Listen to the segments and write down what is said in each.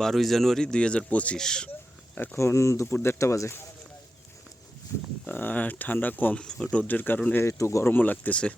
বারোই জানুয়ারি দুই হাজার পঁচিশ। এখন দুপুর দেড়টা বাজে। ঠান্ডা কম, রোদ্রের কারণে একটু গরমও লাগতেছে।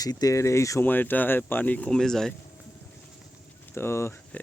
শীতের এই সময়টায় পানি কমে যায়। তো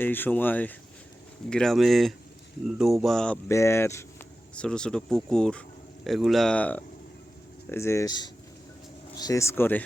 এই সময় গ্রামে ডোবা বের ছোট ছোট পুকুর এগুলা এই যে শেষ করে।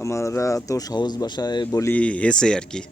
আমরা তো সহজ ভাষায় বলি হেসে আর কি।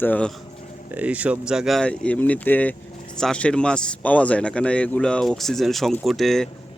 তো এই সব জায়গায় এমনিতে চাষের মাছ পাওয়া যায় না, কেন এগুলা অক্সিজেন সংকটে,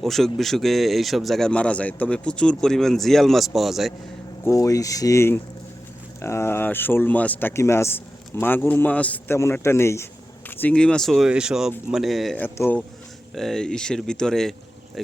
অসুখ বিসুখে এই সব জায়গায় মারা যায়। তবে প্রচুর পরিমাণ জিয়াল মাছ পাওয়া যায়, কই, শিং শোল মাছ, টাকি মাছ, মাগুর মাছ তেমন একটা নেই। চিংড়ি মাছও এসব মানে এত ইসের ভিতরে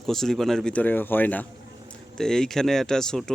কচুরিপানার ভিতরে হয় না। তো এইখানে একটা ছোট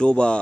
ডোবা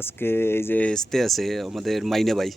আজকে এই যে স্তে আছে আমাদের মাইনে ভাই,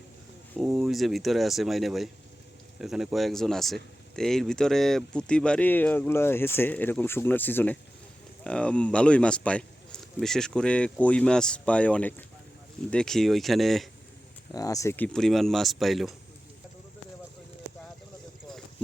ওই যে ভিতরে আছে মাইনে ভাই, এখানে কয়েকজন আছে। তো এর ভিতরে প্রতিবারই ওগুলো হেসে, এরকম শুকনার সিজনে ভালোই মাছ পায়। বিশেষ করে কই মাছ পায় অনেক। দেখি ওইখানে আছে কি পরিমাণ মাছ পাইলো।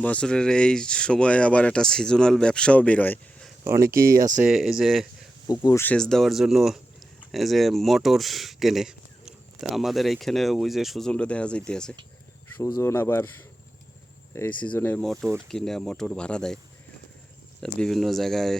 বছরের এই সময় আবার একটা সিজনাল ব্যবসাও বেরোয়। অনেকেই আছে এই যে পুকুর সেচ দেওয়ার জন্য যে মোটর কেনে, তা আমাদের এইখানে ওই যে সুজনটা দেখা যাইতে আছে সুজন আবার এই সিজনে মোটর কিনে, মোটর ভাড়া দেয়। বিভিন্ন জায়গায়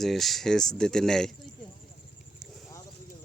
যে সেচ দিতে নেয়।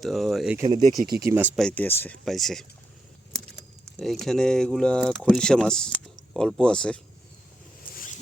তো এইখানে দেখি কি কি মাছ পাইতে আছে পাইছে। এইখানে এগুলা খলসা মাছ অল্প আছে।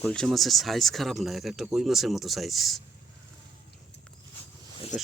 খলসা মাছের সাইজ খারাপ না, এক একটা কই মাছের মতো সাইজ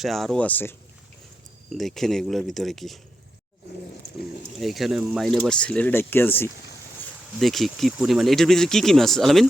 সে আরও আছে। দেখেন এগুলোর ভিতরে কি। এইখানে মাইনেবার ছেলেরে ডাইকে আনছি। দেখি কি পরিমাণ। এটার ভিতরে কি কি মাছ আলামিন?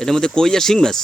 এটার মধ্যে কই আর শিং মাছ?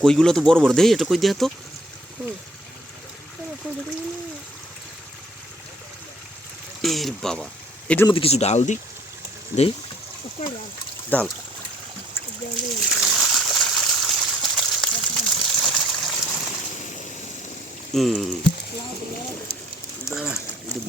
কইগুলো তো বড় বড়। দেই এটা কই দেয়া তো? এর বাবা। এটার মধ্যে কিছু ডাল দি। দেই। ডাল। হুম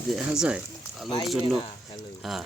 দেখা যায়। আলোর জন্য হ্যাঁ।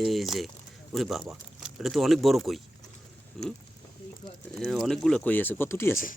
এই যে ওরে বাবা এটা তো অনেক বড় কই। হুম? এ অনেকগুলো কই আছে কতটি আছে?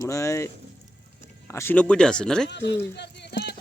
মনে হয় আশি নব্বইটা আছে না রে?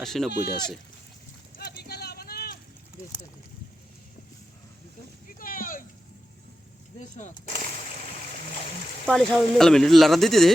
আশি নব্বইটা আছে। লাড়া দিতে দে।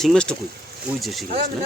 শিং মাছটা কই? ওই যে শিং মাছ না?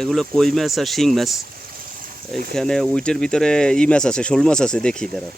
এগুলো কই মাছ আর শিং মাছ? এইখানে উইটের ভিতরে ই মাছ আছে শোল মাছ আছে দেখি তারা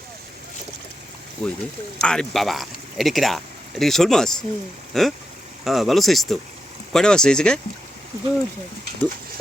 ওই রে? আরে বাবা এটা কিরা? এটা কি শোল মাছ? হ্যাঁ? হ্যাঁ ভালো সাইজ তো। কয়টা আছে এই জায়গায়?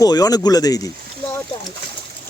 কই অনেকগুলো দেই দি। নটা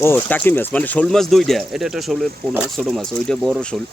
ও টাকি মাছ মানে শোল মাছ দুইটা। এটা একটা শোলের পোনা ছোট মাছ ওইটা বড় শোল।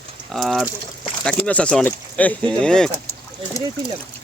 আর টাকি মাছ আছে অনেক। হ্যাঁ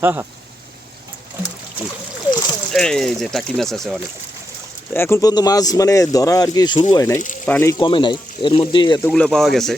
হ্যাঁ হ্যাঁ এই। যে টাকি মাছ আছে অনেক। এখন পর্যন্ত মাছ মানে ধরা আর কি শুরু হয় নাই পানি কমে নাই। এর মধ্যে এতগুলো পাওয়া গেছে।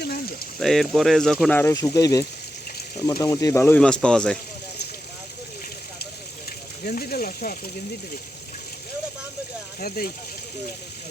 তাই এরপরে যখন আরও শুকাইবে মোটামুটি ভালোই মাছ পাওয়া যায়।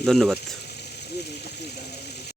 ধন্যবাদ। Dia begitu.